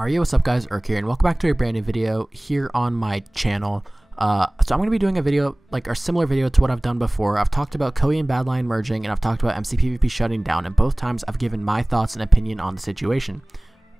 Alright, what's up guys, Erk here, and welcome back to a brand new video here on my channel. Uh, so I'm going to be doing a video, like a similar video to what I've done before. I've talked about Kohi and Badlion merging, and I've talked about MCPVP shutting down, and both times I've given my thoughts and opinion on the situation.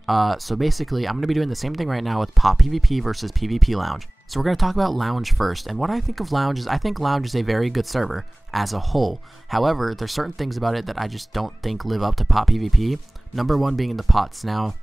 Uh, so basically, I'm going to be doing the same thing right now with PotPvP versus PvP Lounge. So we're going to talk about Lounge first, and what I think of Lounge is I think Lounge is a very good server as a whole. However, there's certain things about it that I just don't think live up to PotPvP. Number one being in the pots. Now,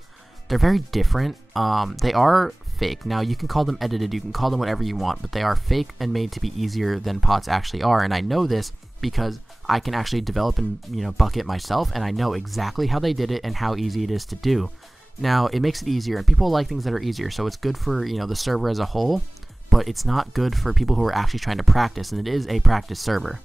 they're very different. Um, they are fake. Now, you can call them edited, you can call them whatever you want, but they are fake and made to be easier than pots actually are, and I know this because I can actually develop and you know bucket myself, and I know exactly how they did it and how easy it is to do. Now, it makes it easier, and people like things that are easier, so it's good for you know the server as a whole, but it's not good for people who are actually trying to practice, and it is a practice server.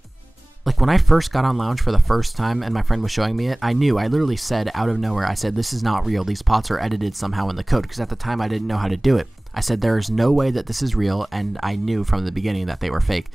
Like when I first got on Lounge for the first time and my friend was showing me it, I knew, I literally said out of nowhere, I said, this is not real. These pots are edited somehow in the code because at the time I didn't know how to do it. I said, there is no way that this is real, and I knew from the beginning that they were fake.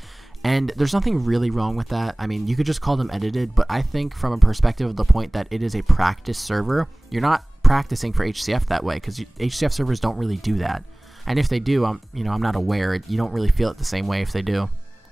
And there's nothing really wrong with that. I mean, you could just call them edited, but I think from a perspective of the point that it is a practice server, you're not practicing for HCF that way because HCF servers don't really do that. And if they do, I'm you know I'm not aware. You don't really feel it the same way if they do.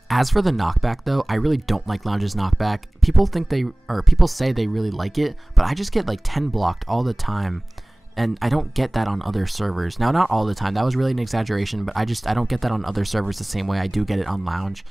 As for the knockback though, I really don't like Lounge's knockback. People think they or people say they really like it, but I just get like 10 blocked all the time. And I don't get that on other servers. Now, not all the time. That was really an exaggeration, but I just I don't get that on other servers the same way I do get it on Lounge.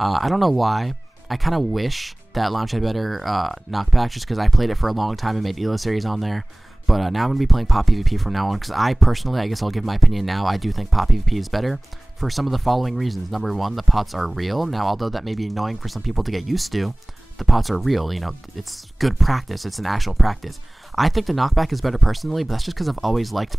Uh, I don't know why. I kind of wish that Lounge had better uh, knockback just because I played it for a long time and made ELO series on there. But uh, now I'm going to be playing PotPvP from now on because I personally, I guess I'll give my opinion now. I do think PotPvP is better for some of the following reasons. Number one, the pots are real. Now, although that may be annoying for some people to get used to, the pots are real. You know, it's good practice. It's an actual practice. I think the knockback is better personally, but that's just because I've always liked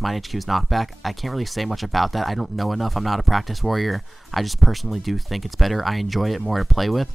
MineHQ's knockback. I can't really say much about that. I don't know enough. I'm not a practice warrior. I just personally do think it's better. I enjoy it more to play with.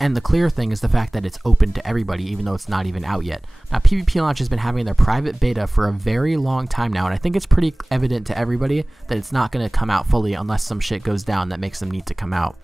And the clear thing is the fact that it's open to everybody, even though it's not even out yet. Now, PvP Lounge has been having their private beta for a very long time now, and I think it's pretty evident to everybody that it's not going to come out fully unless some shit goes down that makes them need to come out.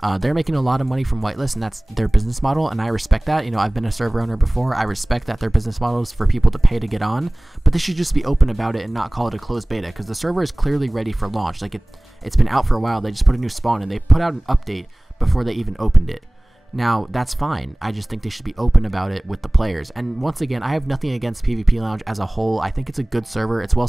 Uh, they're making a lot of money from whitelist, and that's their business model, and I respect that. You know, I've been a server owner before. I respect that their business model is for people to pay to get on, but they should just be open about it and not call it a closed beta, because the server is clearly ready for launch. Like, it, it's been out for a while. They just put a new spawn, and they put out an update before they even opened it. Now, that's fine. I just think they should be open about it with the players. And once again, I have nothing against PvP Lounge as a whole. I think it's a good server. It's well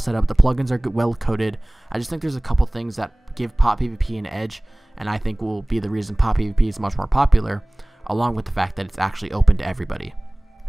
set up. The plugins are well coded. I just think there's a couple things that give PotPvP an edge, and I think will be the reason PotPvP is much more popular, along with the fact that it's actually open to everybody.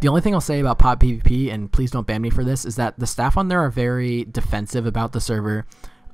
The only thing I'll say about PotPvP, and please don't ban me for this, is that the staff on there are very defensive about the server.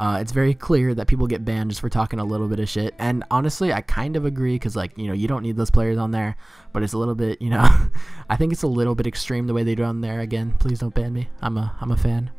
Uh, it's very clear that people get banned just for talking a little bit of shit. And honestly, I kind of agree because, like, you know, you don't need those players on there, but it's a little bit, you know, I think it's a little bit extreme the way they do on there. Again, please don't ban me. I'm a, I'm a fan.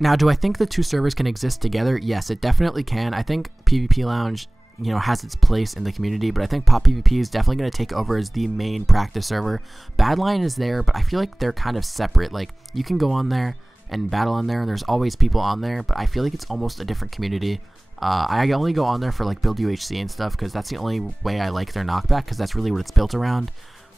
Now, do I think the two servers can exist together? Yes, it definitely can. I think PvP Lounge, you know, has its place in the community, but I think PotPvP is definitely going to take over as the main practice server. Badlion is there, but I feel like they're kind of separate. Like, you can go on there and battle on there. And there's always people on there but i feel like it's almost a different community. Uh, i only go on there for like build uhc and stuff because that's the only way i like their knockback because that's really what it's built around.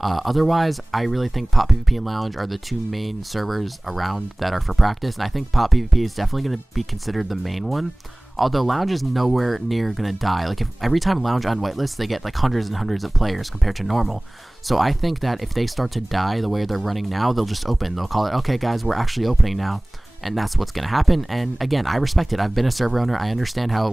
Uh, otherwise i really think pot pvp and lounge are the two main servers around that are for practice and i think pot pvp is definitely going to be considered the main one Although Lounge is nowhere near gonna die. Like if every time Lounge on whitelist, they get like hundreds and hundreds of players compared to normal. So I think that if they start to die the way they're running now, they'll just open. They'll call it, okay guys, we're actually opening now. And that's what's gonna happen. And again, I respect it. I've been a server owner. I understand how it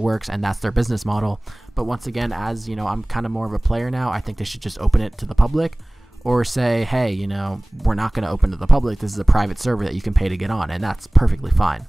works, and that's their business model. But once again, as you know, I'm kind of more of a player now. I think they should just open it to the public or say, hey, you know, we're not going to open to the public. This is a private server that you can pay to get on, and that's perfectly fine.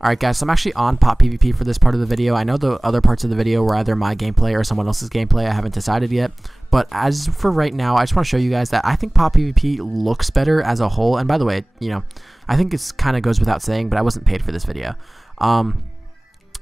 Alright guys, so I'm actually on PotPvP for this part of the video. I know the other parts of the video were either my gameplay or someone else's gameplay. I haven't decided yet. But as for right now, I just want to show you guys that I think PotPvP looks better as a whole. And by the way, you know, I think it's kind of goes without saying, but I wasn't paid for this video. Um,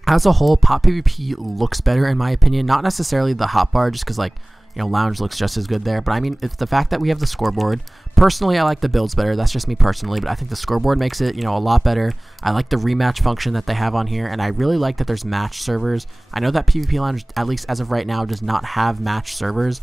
as a whole, PotPvP looks better in my opinion. Not necessarily the hotbar, just because like you know, Lounge looks just as good there. But I mean, it's the fact that we have the scoreboard. Personally, I like the builds better. That's just me personally, but I think the scoreboard makes it, you know, a lot better. I like the rematch function that they have on here, and I really like that there's match servers. I know that PvP Lounge, at least as of right now, does not have match servers.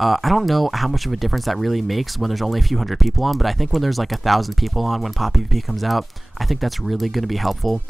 Uh, I don't know how much of a difference that really makes when there's only a few hundred people on, but I think when there's like a thousand people on when PotPvP comes out, I think that's really going to be helpful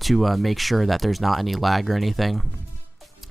to uh, make sure that there's not any lag or anything.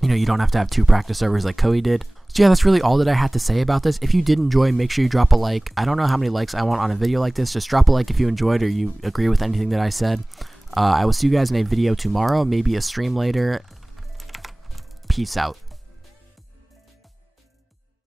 You know, you don't have to have two practice servers like Kohi did. Yeah, that's really all that I had to say about this. If you did enjoy, make sure you drop a like. I don't know how many likes I want on a video like this. Just drop a like if you enjoyed or you agree with anything that I said. Uh, I will see you guys in a video tomorrow, maybe a stream later. Peace out.